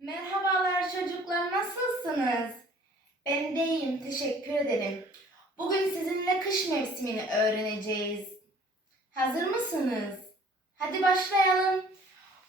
Merhabalar çocuklar, nasılsınız? Ben de iyiyim, teşekkür ederim. Bugün sizinle kış mevsimini öğreneceğiz. Hazır mısınız? Hadi başlayalım.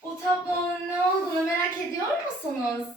Bu tablonun ne olduğunu merak ediyor musunuz?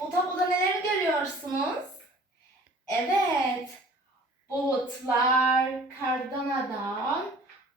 Bu tabloda neler görüyorsunuz? Evet, bulutlar, kardan adam,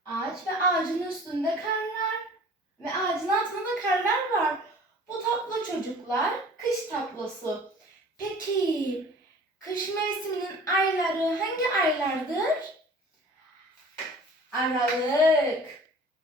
ağaç ve ağacın üstünde karlar ve ağacın altında da karlar var. Bu tablo çocuklar kış tablosu. Peki kış mevsiminin ayları hangi aylardır? Aralık,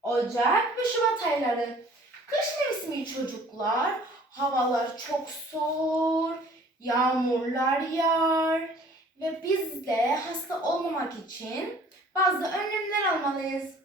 Ocak ve Şubat ayları. Kış mevsimi çocuklar havalar çok soğur, yağmurlar yağar ve biz de hasta olmamak için bazı önlemler almalıyız.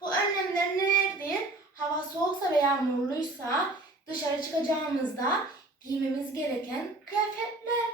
Bu önlemler nelerdir? Hava soğuksa ve yağmurluysa dışarı çıkacağımızda giymemiz gereken kıyafetler.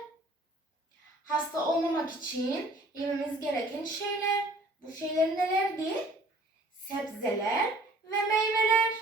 Hasta olmamak için yememiz gereken şeyler. Bu şeyler nelerdi? Sebzeler ve meyveler.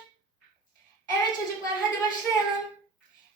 Evet çocuklar hadi başlayalım.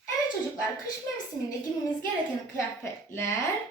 Evet çocuklar kış mevsiminde giymemiz gereken kıyafetler.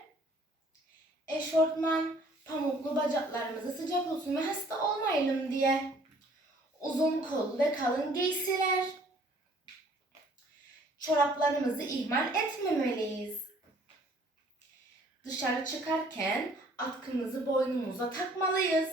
Eşortman, pamuklu bacaklarımızı sıcak olsun ve hasta olmayalım diye. Uzun kol ve kalın giysiler. Çoraplarımızı ihmal etmemeliyiz. Dışarı çıkarken atkımızı boynumuza takmalıyız.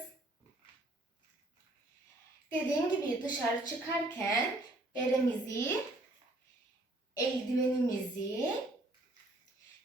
Dediğim gibi dışarı çıkarken beremizi, eldivenimizi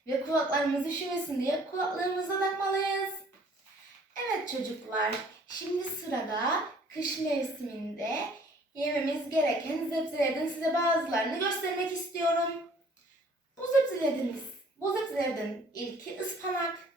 ve kulaklarımız üşümesin diye kulaklığımıza takmalıyız. Evet çocuklar, şimdi sırada kış mevsiminde yememiz gereken sebzelerden size bazılarını göstermek istiyorum. Bu sebzelerden, bu sebzelerden ilki ıspanak.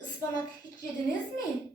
Ispanak hiç yediniz mi?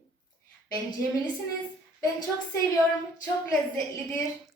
Bence yemelisiniz. Ben çok seviyorum. Çok lezzetlidir.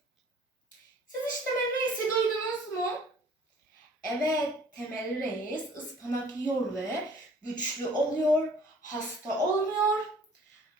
Siz hiç Reis'i duydunuz mu? Evet, Temel Reis ıspanak yiyor ve güçlü oluyor, hasta olmuyor.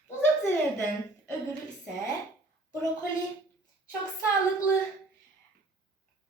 Bu sebzelerden öbürü ise brokoli. Çok sağlıklı.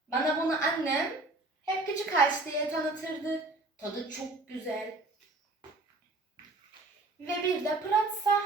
Bana bunu annem diye tanıtırdı. Tadı çok güzel. Ve bir de pırasa.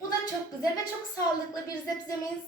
Bu da çok güzel ve çok sağlıklı bir sebzemiz.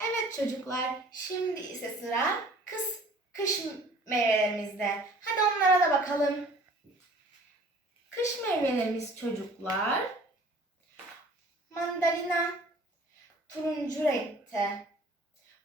Evet çocuklar, şimdi ise sıra kış, kış meyvelerimizde. Hadi onlara da bakalım. Kış meyvelerimiz çocuklar. Mandalina turuncu renkte.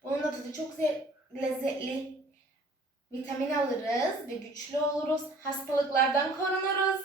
Bunun da tadı çok ze- lezzetli. Vitamin alırız ve güçlü oluruz. Hastalıklardan korunuruz.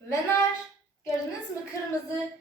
Ve nar. Gördünüz mü kırmızı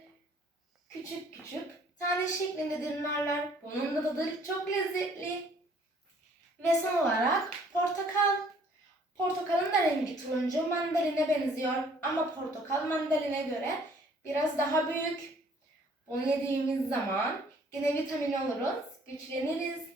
küçük küçük tane şeklindedir narlar. Bunun da tadı çok lezzetli. Ve son olarak portakal. Portakalın da rengi turuncu mandaline benziyor ama portakal mandaline göre biraz daha büyük. Bunu yediğimiz zaman yine vitamin oluruz, güçleniriz.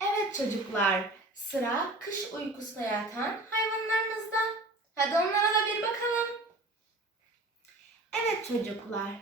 Evet çocuklar, sıra kış uykusuna yatan hayvanlarımızda. Hadi onlara da bir bakalım. Evet çocuklar,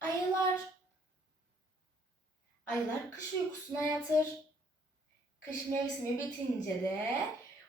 ayılar. Ayılar kış uykusuna yatır. Kış mevsimi bitince de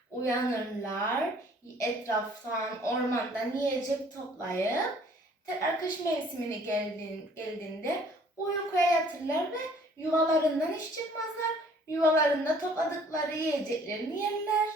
uyanırlar. Etraftan, ormandan yiyecek toplayıp tekrar kış mevsimini geldiğin, geldiğinde uykuya yatırlar ve yuvalarından hiç çıkmazlar. Yuvalarında topladıkları yiyeceklerini yerler.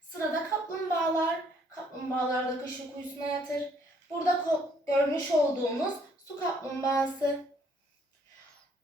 Sırada kaplumbağalar. Kaplumbağalar da kış uykusuna yatır. Burada görmüş olduğunuz su kaplumbağası.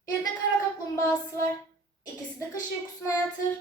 Bir de kara kaplumbağası var. İkisi de kış uykusuna yatır.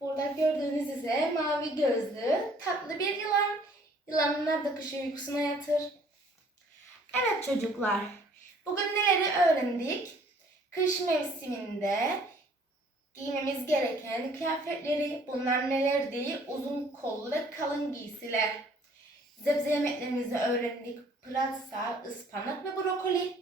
Burada gördüğünüz ise mavi gözlü tatlı bir yılan. Yılanlar da kış uykusuna yatır. Evet çocuklar, bugün neleri öğrendik? Kış mevsiminde giymemiz gereken kıyafetleri, bunlar nelerdi? Uzun kollu ve kalın giysiler. Sebze yemeklerimizi öğrendik. Pırasa, ıspanak ve brokoli.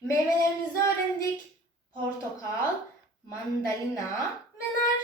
Meyvelerimizi öğrendik. Portakal, mandalina ve nar.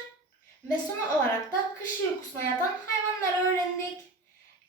Ve son olarak da kış uykusuna yatan hayvanları öğrendik.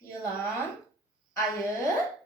Yılan, ayı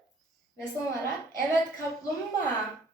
ve son olarak evet kaplumbağa.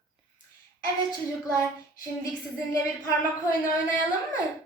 Evet çocuklar, şimdi sizinle bir parmak oyunu oynayalım mı?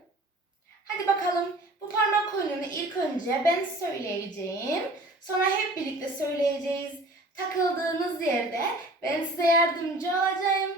Hadi bakalım. Bu parmak oyununu ilk önce ben söyleyeceğim. Sonra hep birlikte söyleyeceğiz. Takıldığınız yerde ben size yardımcı olacağım.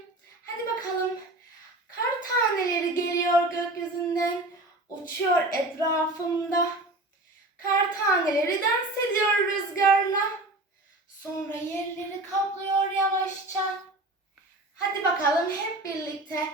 Hadi bakalım. Kar taneleri geliyor gökyüzünden. Uçuyor etrafımda. Kar taneleri dans ediyor rüzgarla. Hadi bakalım hep birlikte.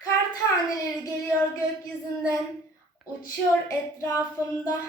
Kar taneleri geliyor gökyüzünden. Uçuyor etrafımda.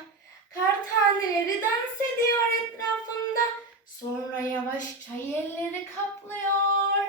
Kar taneleri dans ediyor etrafımda. Sonra yavaşça yerleri kaplıyor.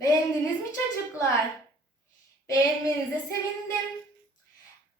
Beğendiniz mi çocuklar? Beğenmenize sevindim.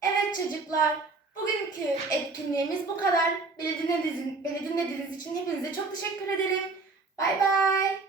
Evet çocuklar, bugünkü etkinliğimiz bu kadar. Beni dinlediğiniz, beni dinlediğiniz için hepinize çok teşekkür ederim.